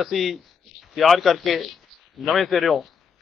ਅਸੀਂ ਤਿਆਰ ਕਰਕੇ ਨਵੇਂ ਸਿਰਿਓਂ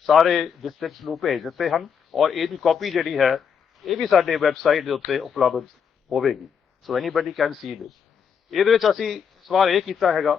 ਸਾਰੇ ਡਿਸਟ੍ਰਿਕਟਸ ਨੂੰ ਭੇਜ ਦਿੱਤੇ ਹਨ ਔਰ ਇਹਦੀ ਕਾਪੀ ਜਿਹੜੀ ਹੈ, ਇਹ ਵੀ ਸਾਡੇ ਵੈਬਸਾਈਟ ਦੇ ਉੱਤੇ ਉਪਲਬਧ ਹੋਵੇਗੀ। ਸੋ ਐਨੀਬਾਡੀ ਕੈਨ ਸੀ ਦਿਸ ਇਹਦੇ ਵਿੱਚ ਅਸੀਂ ਸਵਾਲ ਇਹ ਕੀਤਾ ਹੈਗਾ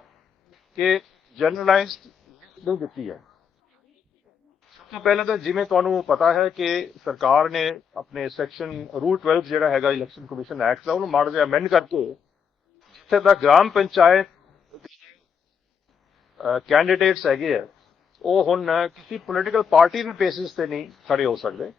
ਕਿ ਜਨਰਲਾਈਜ਼ਡ ਨਹੀਂ ਦਿੱਤੀ ਹੈ? ਸਭ ਤੋਂ ਪਹਿਲਾਂ ਤਾਂ ਜਿਵੇਂ ਤੁਹਾਨੂੰ ਪਤਾ ਹੈ ਕਿ ਸਰਕਾਰ ਨੇ ਆਪਣੇ ਸੈਕਸ਼ਨ ਰੂਲ 12 ਜਿਹੜਾ ਹੈਗਾ ਇਲੈਕਸ਼ਨ ਕਮਿਸ਼ਨ ਐਕਟ ਦਾ, ਉਹਨੂੰ ਮਾੜਾ ਜਿਹਾ ਅਮੈਂਡ ਕਰਕੇ ਜਿੱਥੇ ਦਾ ਗ੍ਰਾਮ ਪੰਚਾਇਤ ਕੈਂਡੀਡੇਟਸ ਹੈਗੇ ਆ, ਉਹ ਹੁਣ ਕਿਸੇ ਪੋਲੀਟੀਕਲ ਪਾਰਟੀ ਦੇ ਬੇਸਿਸ ਤੇ ਨਹੀਂ ਖੜੇ ਹੋ ਸਕਦੇ।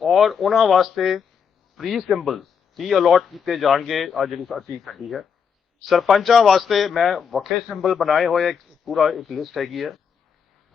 ਔਰ ਉਹਨਾਂ ਵਾਸਤੇ ਫ੍ਰੀ ਸਿੰਬਲ ਕੀ ਅਲੋਟ ਕੀਤੇ ਜਾਣਗੇ ਆ ਜਿਹੜੀ ਅਸੀਂ ਕੱਢੀ ਹੈ ਸਰਪੰਚਾਂ ਵਾਸਤੇ ਮੈਂ ਵੱਖਰੇ ਸਿੰਬਲ ਬਣਾਏ ਹੋਏ ਇੱਕ ਪੂਰਾ ਇੱਕ ਲਿਸਟ ਹੈਗੀ ਹੈ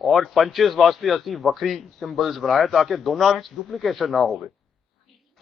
ਔਰ ਪੰਚਸ ਵਾਸਤੇ ਅਸੀਂ ਵੱਖਰੀ ਸਿੰਬਲਸ ਬਣਾਏ ਤਾਂ ਕਿ ਦੋਨਾਂ ਵਿੱਚ ਡੁਪਲੀਕੇਸ਼ਨ ਨਾ ਹੋਵੇ।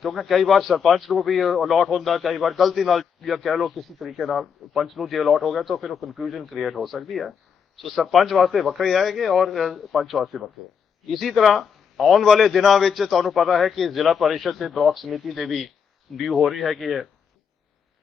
ਕਿਉਂਕਿ ਕਈ ਵਾਰ ਸਰਪੰਚ ਨੂੰ ਵੀ ਅਲਾਟ ਹੁੰਦਾ, ਕਈ ਵਾਰ ਗਲਤੀ ਨਾਲ ਜਾਂ ਕਹਿ ਲਓ ਕਿਸੇ ਤਰੀਕੇ ਨਾਲ ਪੰਚ ਨੂੰ ਜੇ ਅਲਾਟ ਹੋ ਗਿਆ ਤਾਂ ਫਿਰ ਉਹ ਕਨਫਿਊਜ਼ਨ ਕ੍ਰੀਏਟ ਹੋ ਸਕਦੀ ਹੈ। ਸੋ ਸਰਪੰਚ ਵਾਸਤੇ ਵੱਖਰੇ ਆਏਗੇ ਔਰ ਪੰਚ ਵਾਸਤੇ ਵੱਖਰੇ ਇਸੇ ਤਰ੍ਹਾਂ ਆਉਣ ਵਾਲੇ ਦਿਨਾਂ ਵਿੱਚ ਤੁਹਾਨੂੰ ਪਤਾ ਹੈ ਕਿ ਜ਼ਿਲ੍ਹਾ ਪਰਿਸ਼ਦ ਤੇ ਬਲਾਕ ਸਮਿਤੀ ਦੇ ਵੀ ਡਿਊ ਹੋ ਰਹੀ ਹੈਗੀ ਹੈ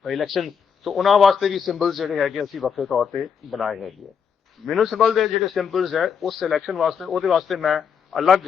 ਇਲੈਕਸ਼ਨ ਸੋ ਉਹਨਾਂ ਵਾਸਤੇ ਵੀ ਸਿੰਬਲ ਜਿਹੜੇ ਹੈਗੇ ਅਸੀਂ ਵੱਖਰੇ ਤੌਰ ਤੇ ਬਣਾਏ ਹੈਗੇ ਆ ਮਿਊਨਿਸਪਲ ਦੇ ਜਿਹੜੇ ਸਿੰਬਲਸ ਹੈ, ਉਸ ਸਿਲੈਕਸ਼ਨ ਵਾਸਤੇ, ਉਹਦੇ ਵਾਸਤੇ ਮੈਂ ਅਲੱਗ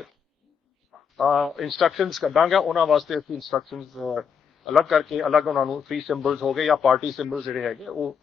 ਇਨਸਟਰਕਸ਼ਨਸ ਕੱਢਾਂਗਾ ਉਹਨਾਂ ਵਾਸਤੇ ਅਸੀਂ ਇਨਸਟਰਕਸ਼ਨਸ ਅਲੱਗ ਕਰਕੇ ਅਲੱਗ ਉਹਨਾਂ ਨੂੰ ਫ੍ਰੀ ਸਿੰਬਲਸ ਹੋ ਗਏ ਜਾਂ ਪਾਰਟੀ ਸਿੰਬਲਸ ਜਿਹੜੇ ਹੈਗੇ ਉਹ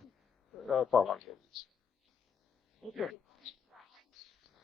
ਪਾਵਾਂਗੇ।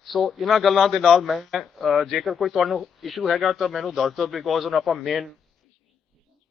ਸੋ ਇਹਨਾਂ ਗੱਲਾਂ ਦੇ ਨਾਲ ਮੈਂ ਜੇਕਰ ਕੋਈ ਤੁਹਾਨੂੰ ਇਸ਼ੂ ਹੈਗਾ ਤਾਂ ਮੈਨੂੰ ਦੱਸ ਦਿਓ ਬਿਕੋਜ਼ ਹੁਣ ਆਪਾਂ ਮੇਨ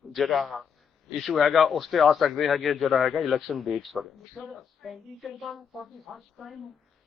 ਜਿਹੜਾ ਇਸ਼ੂ ਹੈਗਾ ਉਸ ਤੇ ਆ ਸਕਦੇ ਹੈਗੇ ਜਿਹੜਾ ਹੈਗਾ ਇਲੈਕਸ਼ਨ ਡੇਟਸ ਵਗੈਰਾ।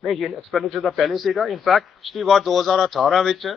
ਨਹੀਂ ਜੀ ਐਕਸਪੈਂਡੀਚਰ ਦਾ ਪਹਿਲੇ ਸੀਗਾ। ਇਨਫੈਕਟ ਪਿਛਲੀ ਵਾਰ 2018 ਵਿੱਚ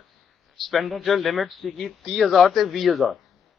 ਐਕਸਪੈਂਡੀਚਰ ਲਿਮਿਟ ਸੀਗੀ 30000 ਤੇ 20000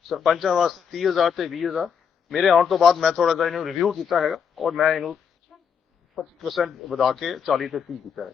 ਸਰਪੰਚਾਂ ਵਾਸਤੇ 30000 ਤੇ 20000 ਮੇਰੇ ਆਉਣ ਤੋਂ ਬਾਅਦ ਮੈਂ ਥੋੜਾ ਜਿਹਾ ਇਹਨੂੰ ਰਿਵਿਊ ਕੀਤਾ ਹੈਗਾ ਔਰ ਮੈਂ ਇਹਨੂੰ 25% ਵਧਾ ਕੇ 40 ਤੇ 30 ਕੀਤਾ ਹੈ।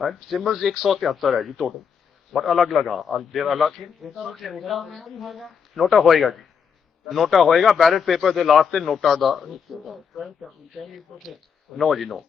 ਹਾਂ। ਸਿੰਬਲਸ 173 ਹੈ ਜੀ ਟੋਟਲ ਬਟ ਅਲੱਗ ਲਗਾ ਦੇਰ ਅਲੱਗ ਨੋਟਾ ਹੋਏਗਾ ਜੀ। ਨੋਟਾ ਹੋਏਗਾ ਬੈਲਟ ਪੇਪਰ ਦੇ ਲਾਸਟ ਤੇ ਨੋਟਾ ਦਾ। ਨੋ ਜੀ ਨੋ।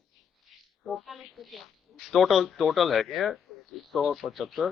ਟੋਟਲ ਟੋਟਲ ਹੈਗੇ ਆ। 175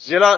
ਜ਼ਿਲ੍ਹਾ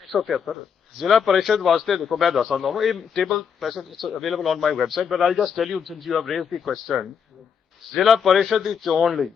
173 ਜ਼ਿਲ੍ਹਾ ਪਰਿਸ਼ਦ ਵਾਸਤੇ ਦੇਖੋ, ਮੈਂ ਦੱਸਾਂ ਤੁਹਾਨੂੰ ਇਹ ਟੇਬਲ ਵੈਸੇ it's available on my website but I just tell you since you have raised the question ਜ਼ਿਲ੍ਹਾ ਪਰਿਸ਼ਦ ਦੀ ਚੋਣ ਲਈ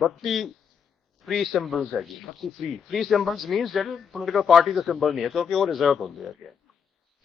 32 ਫ੍ਰੀ ਸਿੰਬਲਸ ਹੈਗੇ 32 ਫ੍ਰੀ ਫ੍ਰੀ ਸਿੰਬਲਸ ਮੀਨਸ ਜਿਹੜੇ ਪੋਲੀਟੀਕਲ ਪਾਰਟੀ ਦੇ ਸਿੰਬਲ ਨਹੀਂ ਹੈ, ਕਿਉਂਕਿ ਉਹ ਰਿਜ਼ਰਵ ਹੁੰਦੇ ਹੈਗੇ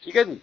ਠੀਕ ਹੈ ਜੀ?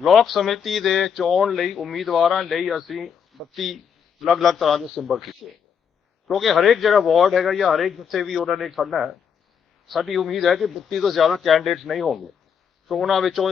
ਬਲਾਕ ਸਮਿਤੀ ਦੇ ਚੋਣ ਲਈ ਉਮੀਦਵਾਰਾਂ ਲਈ ਅਸੀਂ 32 ਅਲੱਗ-ਅਲੱਗ ਤਰ੍ਹਾਂ ਦੇ ਸਿੰਬਲ ਕੀਤੇ। ਕਿਉਂਕਿ ਹਰੇਕ ਜਿਹੜਾ ਵਾਰਡ ਹੈਗਾ ਜਾਂ ਹਰੇਕ ਜਿੱਥੇ ਵੀ ਉਹਨਾਂ ਨੇ ਖੜਨਾ ਹੈ, ਸਾਡੀ ਉਮੀਦ ਹੈ ਕਿ 32 ਤੋਂ ਜ਼ਿਆਦਾ ਕੈਂਡੀਡੇਟਸ ਨਹੀਂ ਹੋਣਗੇ। ਸੋ ਉਹਨਾਂ ਵਿੱਚੋਂ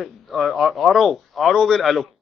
ਆਰਓ ਆਰਓ ਵਿਲ ਐਲੋਕੇਟ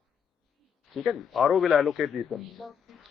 ਠੀਕ ਹੈ ਜੀ? RO will allocate the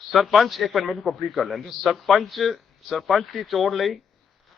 sarpanch, ਇੱਕ ਮਿੰਟ, ਮੈਨੂੰ ਕੰਪਲੀਟ ਕਰ ਲੈਂਦੇ ਸਰਪੰਚ ਸਰਪੰਚ ਦੀ ਚੋਣ ਲਈ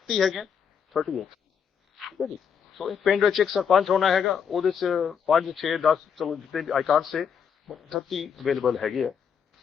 30 ਹੈਗੇ 30 ਹੈ। ਠੀਕ ਹੈ ਜੀ? ਸੋ ਇੱਕ ਪਿੰਡ ਵਿੱਚ ਇੱਕ ਸਰਪੰਚ ਹੋਣਾ ਹੈਗਾ, ਉਹਦੇ ਚ 5 6 10 ਚਲੋ ਜਿੱਤੇ ਆਈ ਕਾਂਟ ਸੇ 30 ਅਵੇਲੇਬਲ ਹੈਗੇ ਆ।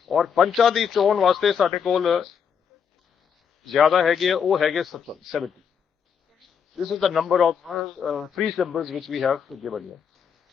ਔਰ ਪੰਚਾਂ ਦੀ ਚੋਣ ਵਾਸਤੇ ਸਾਡੇ ਕੋਲ ਜ਼ਿਆਦਾ ਹੈਗੇ ਉਹ ਹੈਗੇ 70 this is the number of uh, free symbols which we have given here.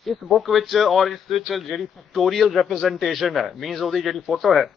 ਇਸ ਬੁੱਕ ਵਿੱਚ ਔਰ ਇਸ ਵਿੱਚ ਜਿਹੜੀ ਪਿਕਟੋਰੀਅਲ ਰਿਪਰੈਜ਼ੈਂਟੇਸ਼ਨ ਹੈ ਮੀਨਸ ਉਹਦੀ ਜਿਹੜੀ ਫੋਟੋ ਹੈ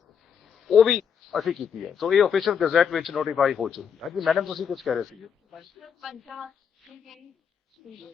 ਉਹ ਵੀ ਅਸੀਂ ਕੀਤੀ ਹੈ ਸੋ ਇਹ ਅਫੀਸ਼ੀਅਲ ਗazette ਵਿੱਚ ਨੋਟੀਫਾਈ ਹੋ ਚੁੱਕੀ ਹੈ ਹਾਂਜੀ ਮੈਡਮ ਤੁਸੀਂ ਕੁਝ ਕਹਿ ਰਹੇ ਸੀ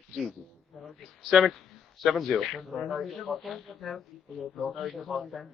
ਜੀ ਜੀ 7 70